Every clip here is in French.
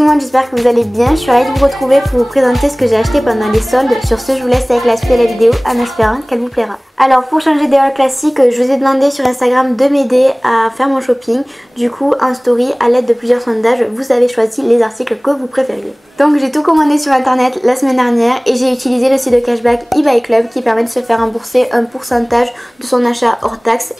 tout le monde, j'espère que vous allez bien. Je suis ravie de vous retrouver pour vous présenter ce que j'ai acheté pendant les soldes. Sur ce, je vous laisse avec la suite de la vidéo en espérant qu'elle vous plaira. Alors pour changer des hauls classiques, je vous ai demandé sur Instagram de m'aider à faire mon shopping. Du coup, en story, à l'aide de plusieurs sondages, vous avez choisi les articles que vous préfériez. Donc j'ai tout commandé sur internet la semaine dernière et j'ai utilisé le site de cashback eBay Club qui permet de se faire rembourser un pourcentage de son achat hors taxe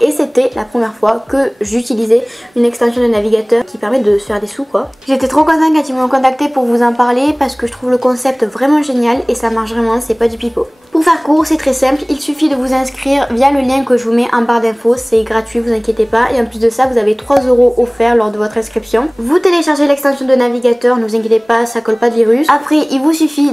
et c'était la première fois que j'utilisais une extension de navigateur qui permet de se faire des sous quoi. J'étais trop contente quand ils m'ont contacté pour vous en parler parce que je trouve le concept vraiment génial et ça marche vraiment, c'est pas du pipeau. Pour faire court, c'est très simple, il suffit de vous inscrire via le lien que je vous mets en barre d'infos, c'est gratuit, vous inquiétez pas. Et en plus de ça, vous avez 3 euros offerts lors de votre inscription. Vous téléchargez l'extension de navigateur, ne vous inquiétez pas, ça colle pas de virus. Après, il vous suffit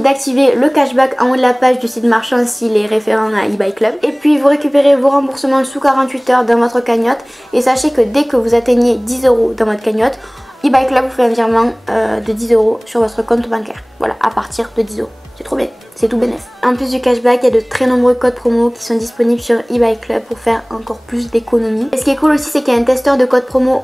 d'activer le cashback en haut de la page du site marchand s'il est référent à eBay Club. Et puis, vous récupérez vos remboursements sous 48 heures dans votre cagnotte. Et sachez que dès que vous atteignez 10 euros dans votre cagnotte, eBay Club vous fait un virement euh, de 10 euros sur votre compte bancaire. Voilà, à partir de 10 euros. C'est trop bien c'est tout bénéf. En plus du cashback, il y a de très nombreux codes promo qui sont disponibles sur eBay Club pour faire encore plus d'économies. Et ce qui est cool aussi, c'est qu'il y a un testeur de code promo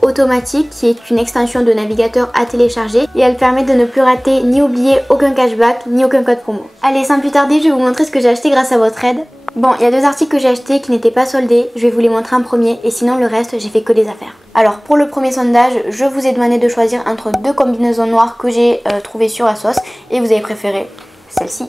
automatique qui est une extension de navigateur à télécharger et elle permet de ne plus rater ni oublier aucun cashback ni aucun code promo. Allez, sans plus tarder, je vais vous montrer ce que j'ai acheté grâce à votre aide. Bon, il y a deux articles que j'ai achetés qui n'étaient pas soldés, je vais vous les montrer en premier et sinon le reste j'ai fait que des affaires. Alors pour le premier sondage, je vous ai demandé de choisir entre deux combinaisons noires que j'ai euh, trouvées sur Asos et vous avez préféré celle-ci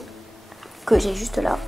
que j'ai juste là.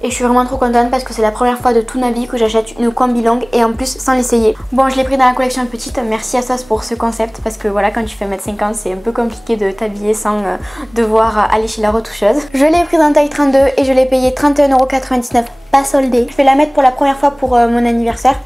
Et je suis vraiment trop contente parce que c'est la première fois de toute ma vie que j'achète une combi longue et en plus sans l'essayer. Bon je l'ai pris dans la collection petite, merci à Sos pour ce concept parce que voilà quand tu fais 1m50 c'est un peu compliqué de t'habiller sans euh, devoir aller chez la retoucheuse. Je l'ai pris dans taille 32 et je l'ai payé 31,99€ pas soldé. Je vais la mettre pour la première fois pour euh, mon anniversaire.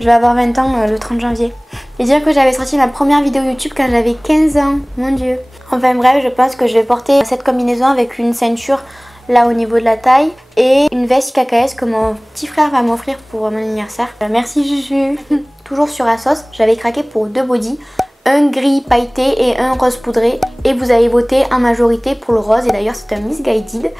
Je vais avoir 20 ans euh, le 30 janvier. Et dire que j'avais sorti ma première vidéo YouTube quand j'avais 15 ans, mon dieu. Enfin bref, je pense que je vais porter cette combinaison avec une ceinture là au niveau de la taille et une veste KKS que mon petit frère va m'offrir pour mon anniversaire. Euh, merci Juju Toujours sur Asos, j'avais craqué pour deux bodys un gris pailleté et un rose poudré et vous avez voté en majorité pour le rose et d'ailleurs c'est un Misguided.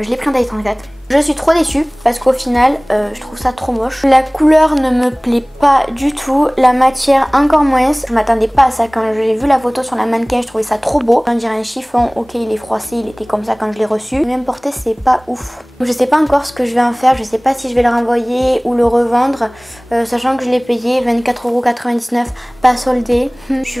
Je l'ai pris en taille 34. Je suis trop déçue parce qu'au final euh, je trouve ça trop moche. La couleur ne me plaît pas du tout, la matière encore moins. Je m'attendais pas à ça quand j'ai vu la photo sur la mannequin, je trouvais ça trop beau. On dirait un chiffon, ok il est froissé, il était comme ça quand je l'ai reçu. Même porté c'est pas ouf. Je sais pas encore ce que je vais en faire, je sais pas si je vais le renvoyer ou le revendre, euh, sachant que je l'ai payé 24,99€ pas soldé. je suis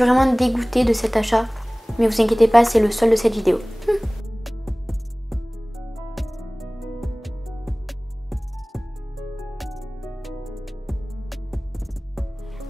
vraiment dégoûtée de cet achat. Mais vous inquiétez pas, c'est le seul de cette vidéo.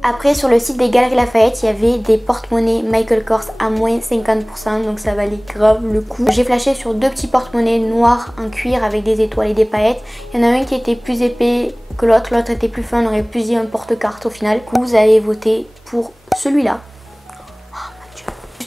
Après sur le site des Galeries Lafayette il y avait des porte-monnaies Michael Kors à moins 50% donc ça valait grave le coup. J'ai flashé sur deux petits porte-monnaies noirs en cuir avec des étoiles et des paillettes. Il y en a un qui était plus épais que l'autre, l'autre était plus fin, on aurait plus dit un porte-carte au final. Vous avez voté pour celui-là.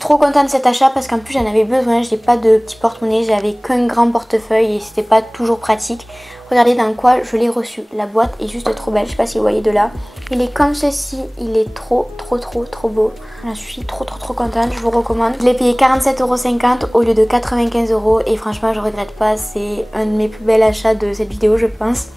Je trop contente de cet achat parce qu'en plus j'en avais besoin, j'ai pas de petit porte-monnaie, j'avais qu'un grand portefeuille et c'était pas toujours pratique. Regardez dans quoi je l'ai reçu. La boîte est juste trop belle, je sais pas si vous voyez de là. Il est comme ceci, il est trop trop trop trop beau. Je suis trop trop trop contente, je vous recommande. Je l'ai payé 47,50€ au lieu de 95€ et franchement je regrette pas, c'est un de mes plus bels achats de cette vidéo je pense.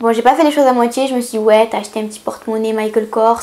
Bon, j'ai pas fait les choses à moitié, je me suis dit ouais, t'as acheté un petit porte-monnaie Michael Kors,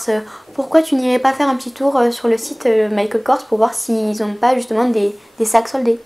pourquoi tu n'irais pas faire un petit tour euh, sur le site euh, Michael Kors pour voir s'ils ont pas justement des, sacs soldés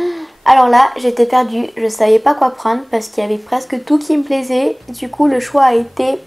alors là, j'étais perdue, je savais pas quoi prendre parce qu'il y avait presque tout qui me plaisait. Du coup, le choix a été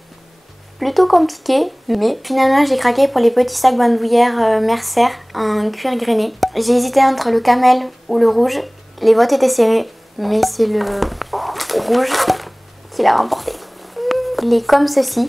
plutôt compliqué, mais finalement j'ai craqué pour les petits sacs bandoulières euh, Mercer en cuir grainé. J'ai hésité entre le camel ou le rouge. Les votes étaient serrés, mais c'est le rouge qui l'a remporté. Il est comme ceci.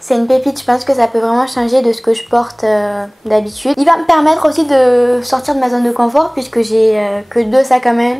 C'est une pépite, je pense que ça peut vraiment changer de ce que je porte euh, d'habitude. Il va me permettre aussi de sortir de ma zone de confort puisque j'ai euh, que deux sacs à main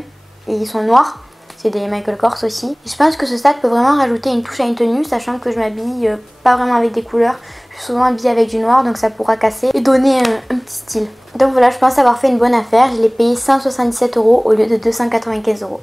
et ils sont noirs. C'est des Michael Kors aussi. je pense que ce sac peut vraiment rajouter une touche à une tenue sachant que je m'habille euh, pas vraiment avec des couleurs. Je suis souvent habillée avec du noir donc ça pourra casser et donner un, un petit style. Donc voilà, je pense avoir fait une bonne affaire. Je l'ai payé 177 euros au lieu de 295 euros.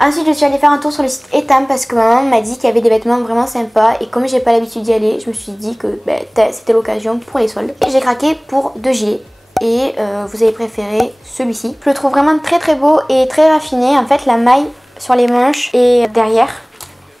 Ensuite, je suis allée faire un tour sur le site Etam parce que maman m'a dit qu'il y avait des vêtements vraiment sympas et comme j'ai pas l'habitude d'y aller, je me suis dit que ben, c'était l'occasion pour les soldes. J'ai craqué pour deux gilets. et euh, vous avez préféré celui-ci. Je le trouve vraiment très très beau et très raffiné. En fait la maille sur les manches et derrière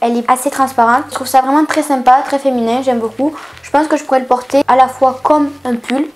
elle est assez transparente. Je trouve ça vraiment très sympa, très féminin, j'aime beaucoup. Je pense que je pourrais le porter à la fois comme un pull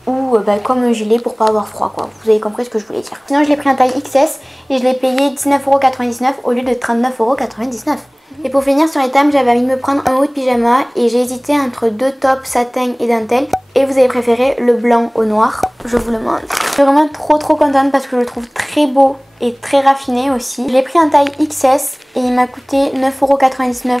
ou euh, bah, comme un gilet pour pas avoir froid quoi. Vous avez compris ce que je voulais dire. Sinon je l'ai pris en taille XS et je l'ai payé 19,99€ au lieu de 39,99€. Et pour finir sur les thèmes, j'avais envie de me prendre un haut de pyjama et j'ai hésité entre deux tops satin et dentelle. Et vous avez préféré le blanc au noir, je vous le montre. Je suis vraiment trop trop contente parce que je le trouve très beau et très raffiné aussi. Je l'ai pris en taille XS et il m'a coûté 9,99€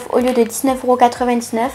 au lieu de 19,99€.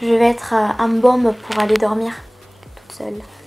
Je vais être euh, en bombe pour aller dormir toute seule.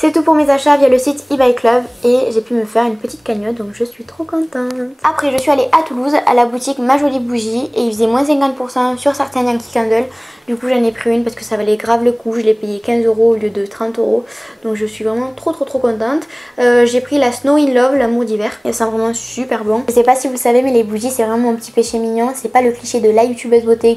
C'est tout pour mes achats via le site eBay Club et j'ai pu me faire une petite cagnotte donc je suis trop contente. Après je suis allée à Toulouse à la boutique Ma Jolie Bougie et il faisait moins 50% sur certains Yankee Candle. Du coup j'en ai pris une parce que ça valait grave le coup. Je l'ai payé 15 euros au lieu de 30 euros. Donc je suis vraiment trop trop trop contente. Euh, j'ai pris la Snow in Love, l'amour d'hiver. Elle sent vraiment super bon. Je sais pas si vous le savez mais les bougies c'est vraiment mon petit péché mignon. C'est pas le cliché de la youtubeuse beauté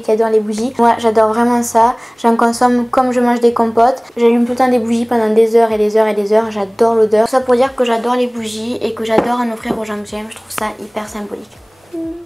qui adore les bougies. Moi j'adore vraiment ça. J'en consomme comme je mange des compotes. J'allume tout le temps des bougies pendant des heures et des heures et des heures. J'adore l'odeur. Ça pour dire que j'adore les bougies et que j'adore en offrir aux gens que j'aime. Je trouve ça hyper symbolique.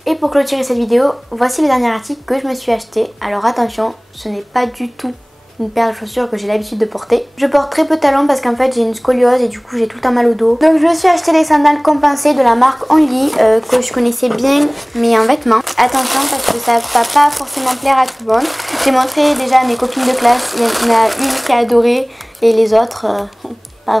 Et pour clôturer cette vidéo, voici le dernier article que je me suis acheté. Alors attention, ce n'est pas du tout une paire de chaussures que j'ai l'habitude de porter. Je porte très peu de talons parce qu'en fait j'ai une scoliose et du coup j'ai tout le temps mal au dos. Donc je me suis acheté des sandales compensées de la marque Only euh, que je connaissais bien mais en vêtements. Attention parce que ça va pas forcément plaire à tout le monde. J'ai montré déjà à mes copines de classe, il y en a une qui a adoré et les autres euh, pas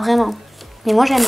vraiment. Mais moi j'aime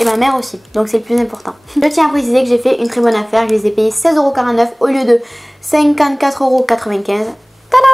et ma mère aussi, donc c'est le plus important. Je tiens à préciser que j'ai fait une très bonne affaire, je les ai payés 16,49€ au lieu de 54,95€. Tada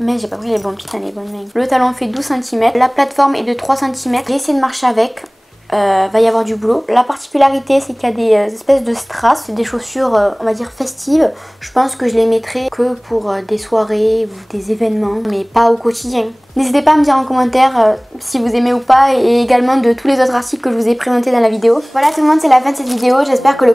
mais j'ai pas pris les bons pieds les bonnes mains. Le talon fait 12 cm, la plateforme est de 3 cm. J'ai essayé de marcher avec, euh, va y avoir du boulot. La particularité c'est qu'il y a des euh, espèces de strass, des chaussures euh, on va dire festives. Je pense que je les mettrai que pour des soirées ou des événements, mais pas au quotidien. N'hésitez pas à me dire en commentaire si vous aimez ou pas et également de tous les autres articles que je vous ai présentés dans la vidéo. Voilà tout le monde, c'est la fin de cette vidéo. J'espère que le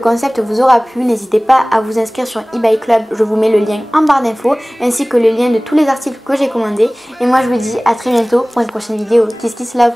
concept vous aura plu. N'hésitez pas à vous inscrire sur eBay Club. Je vous mets le lien en barre d'infos ainsi que le lien de tous les articles que j'ai commandés. Et moi je vous dis à très bientôt pour une prochaine vidéo. Kiss kiss love